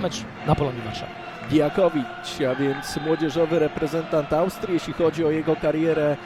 mecz na Polonii Warszawa. Diakowicz, a więc młodzieżowy reprezentant Austrii, jeśli chodzi o jego karierę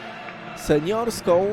seniorską.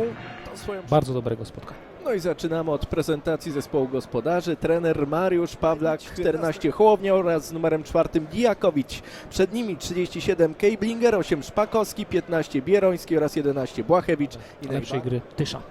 To swoją... Bardzo dobrego spotkania. No i zaczynamy od prezentacji zespołu gospodarzy. Trener Mariusz Pawlak, 14 Hołownia oraz z numerem czwartym Diakowicz. Przed nimi 37 Kejblinger, 8 Szpakowski, 15 Bieroński oraz 11 Błachewicz. I Lepszej najba- gry Tysza.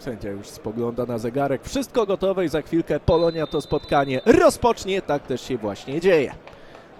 Sędzia już spogląda na zegarek. Wszystko gotowe i za chwilkę Polonia to spotkanie rozpocznie. Tak też się właśnie dzieje.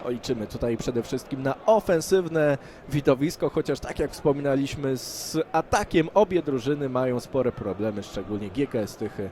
Liczymy tutaj przede wszystkim na ofensywne widowisko, chociaż tak jak wspominaliśmy z atakiem obie drużyny mają spore problemy, szczególnie GKS Tychy.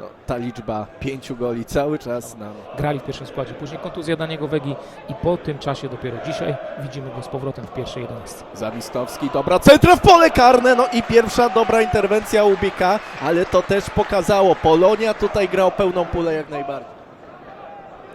No, ta liczba pięciu goli cały czas nam Grali w pierwszym składzie, później kontuzja Daniego Wegi i po tym czasie dopiero dzisiaj widzimy go z powrotem w pierwszej 11. Zawistowski, dobra centra w pole karne, no i pierwsza dobra interwencja Ubika, ale to też pokazało, Polonia tutaj grał pełną pulę jak najbardziej.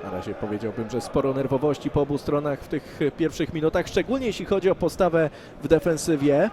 Na razie powiedziałbym, że sporo nerwowości po obu stronach w tych pierwszych minutach, szczególnie jeśli chodzi o postawę w defensywie.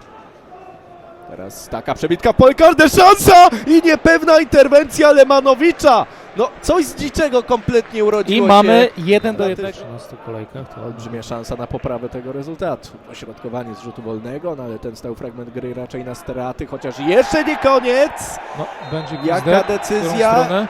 Teraz taka przebitka w pole karne, szansa i niepewna interwencja Lemanowicza. No coś z dziczego kompletnie I urodziło mamy się. 1 do na 1 tych- w 13 kolejkach. To Olbrzymia szansa na poprawę tego rezultatu. Ośrodkowanie z rzutu wolnego, no ale ten stał fragment gry raczej na straty, chociaż jeszcze nie koniec. no, będzie Jaka gwizdek. Którą decyzja? Karne.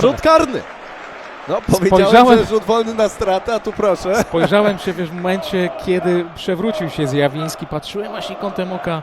Rzut karny. No, powiedziałem, Spojrzałem- że rzut wolny na stratę, a tu proszę. Spojrzałem się wiesz, w momencie, kiedy przewrócił się Zjawiński, patrzyłem właśnie kątem oka.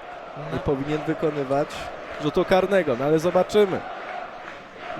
Nie powinien wykonywać rzutu karnego, no ale zobaczymy.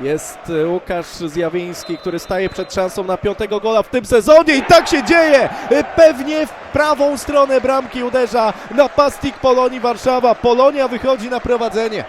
Jest e, Łukasz Zjawiński, który staje przed szansą na piątego gola w tym sezonie i tak się dzieje! E, Pewnie w prawą stronę bramki uderza napastnik Polonii Warszawa. Polonia wychodzi na prowadzenie.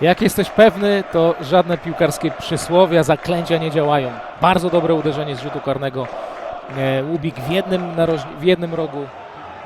Jak jesteś pewny, to żadne piłkarskie przysłowia, zaklęcia nie działają. Bardzo dobre uderzenie z rzutu karnego. E, Łubik w jednym, w jednym rogu.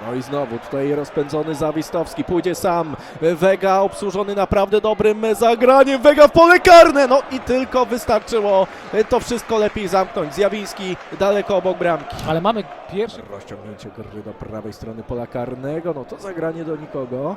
No i znowu tutaj rozpędzony Zawistowski, pójdzie sam. Wega obsłużony naprawdę dobrym zagraniem. Wega w pole karne. No i tylko wystarczyło to wszystko lepiej zamknąć. Zjawiński daleko obok bramki. Ale mamy pierwszy. Rozciągnięcie gry do prawej strony pola karnego. No to zagranie do nikogo.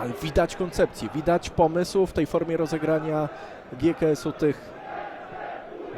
Ale widać koncepcję, widać pomysł w tej formie rozegrania GKS-u tych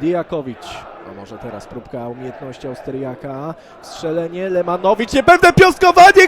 Dijakowicz. No może teraz próbka umiejętności Austriaka. Strzelenie, Lemanowicz, nie będę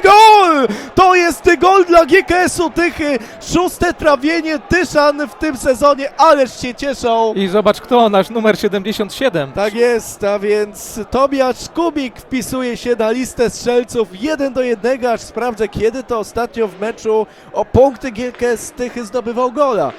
gol! To jest gol dla GKS-u Tychy. Szóste trawienie Tyszan w tym sezonie, ależ się cieszą. I zobacz kto, nasz numer 77. Tak jest, a więc Tobiasz Kubik wpisuje się na listę strzelców 1 do 1, aż sprawdzę kiedy to ostatnio w meczu o punkty GKS Tychy zdobywał gola.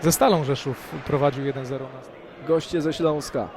Ze Stalą Rzeszów prowadził 1-0 na Goście ze Śląska.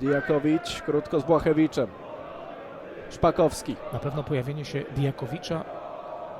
Dijakowicz krótko z Błachewiczem. Szpakowski. Na pewno pojawienie się Diakowicza,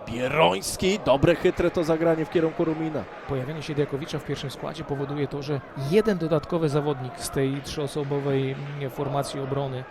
Bieroński, dobre chytre to zagranie w kierunku Rumina. pojawienie się Diakowicza w pierwszym składzie powoduje to, że jeden dodatkowy zawodnik z tej trzyosobowej formacji obrony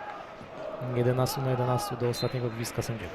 11 na 11 do ostatniego gwizdka sędziego.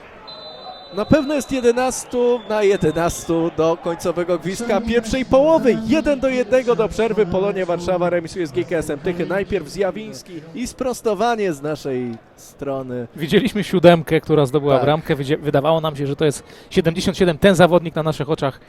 Na pewno jest 11 na 11 do końcowego gwizdka pierwszej połowy. 1 do 1 do przerwy. Polonia Warszawa remisuje z GKS-em Tychy. Najpierw Zjawiński i sprostowanie z naszej strony. Widzieliśmy siódemkę, która zdobyła Tak. bramkę. Wydawało nam się, że to jest 77, ten zawodnik na naszych oczach.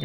E,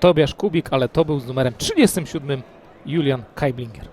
Tobiasz Kubik, ale to był z numerem 37 Julian Kajblinger.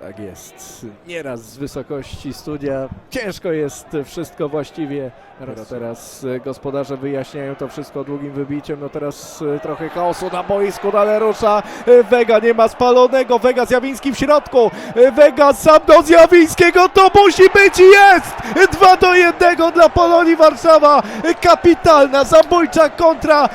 Tak jest. Nieraz z wysokości studia ciężko jest wszystko właściwie. No teraz e, gospodarze wyjaśniają to wszystko długim wybiciem. No teraz e, trochę chaosu na boisku, no ale rusza e, Wega, nie ma spalonego. Wega Zjawiński w środku. E, Wega sam do Zjawińskiego, to musi być i jest! 2 do 1 dla Polonii Warszawa. E, Kapitalna, zabójcza kontra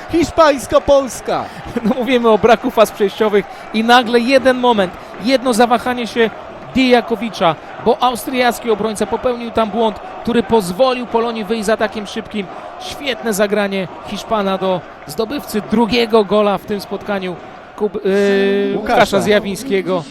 hiszpańsko-polska. No mówimy o braku faz przejściowych i nagle jeden moment, jedno zawahanie się Dijakowicza, bo austriacki obrońca popełnił tam błąd, który pozwolił Polonii wyjść z atakiem szybkim. Świetne zagranie Hiszpana do zdobywcy drugiego gola w tym spotkaniu Kub, yy, Łukasza. Łukasza Zjawińskiego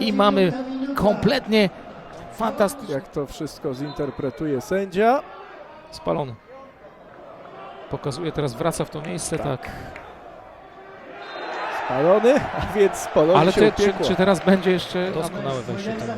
i mamy kompletnie fantastyczny Jak to wszystko zinterpretuje sędzia? spalony. Pokazuje teraz, wraca w to miejsce, Tak. tak. Spalony, a więc Ale się te, czy, czy teraz będzie jeszcze doskonałe wejście tam?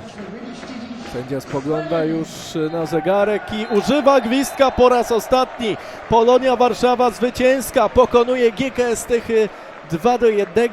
Sędzia spogląda już na zegarek i używa gwizdka po raz ostatni. Polonia Warszawa zwycięska pokonuje GKS Tychy 2 do 1.